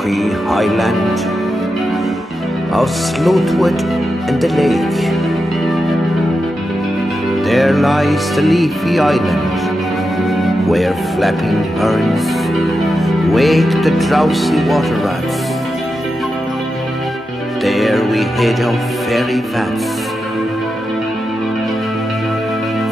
rocky highland of Sleuthwood in the lake. There lies the leafy island where flapping herons wake the drowsy water rats. There we hid our fairy vats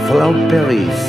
full of berries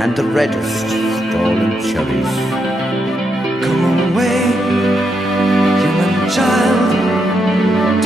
and the reddest stolen cherries. Come away, human child,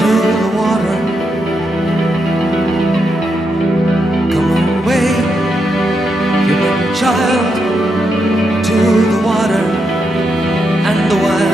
to the water. Come away, human child, to the water and the wild.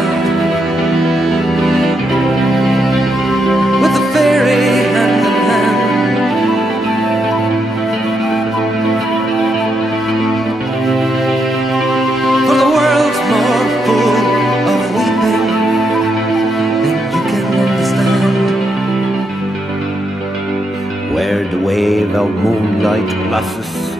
The wave of moonlight blosses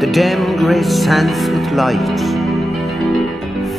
the dim grey sands with light.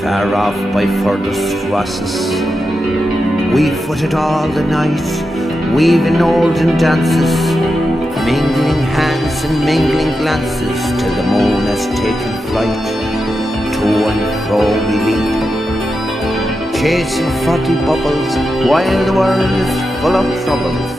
Far off by furthest rosses, we footed all the night, weaving olden dances, mingling hands and mingling glances till the moon has taken flight. To and fro we leap, chasing frothy bubbles while the world is full of troubles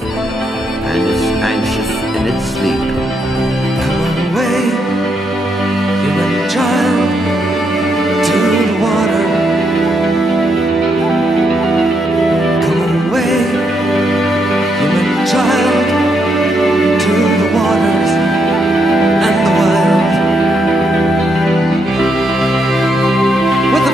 and is anxious in its sleep.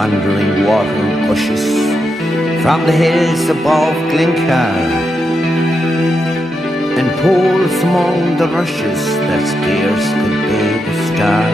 Wandering water gushes from the hills above Glencar and pools among the rushes that scarce could bathe a star.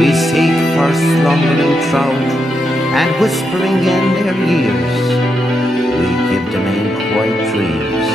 We seek for slumbering trout and whispering in their ears, we give them in quiet dreams.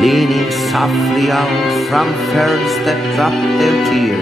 Leaning softly out from ferns that drop their tears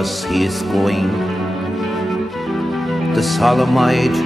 he is going, the solemn-eyed.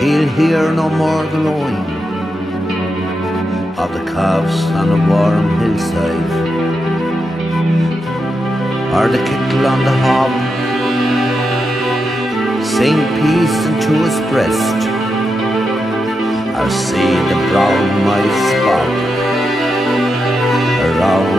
He'll hear no more the lowing of the calves on a warm hillside, or the kettle on the hob sing peace into his breast, or see the brown mice bob around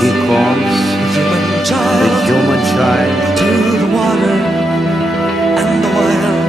he comes, the human the child to the water and the wild.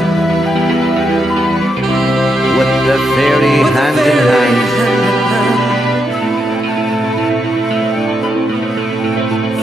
with the fairy With the hand in fairy hand, hand in hand.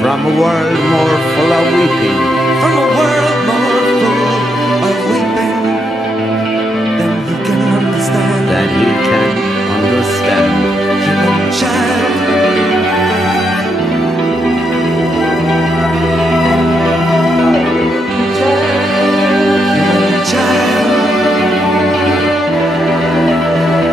from a world more full of weeping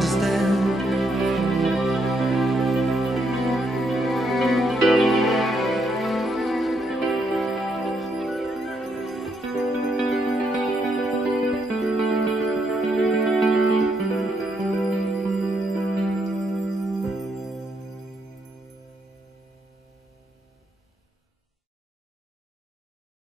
understand.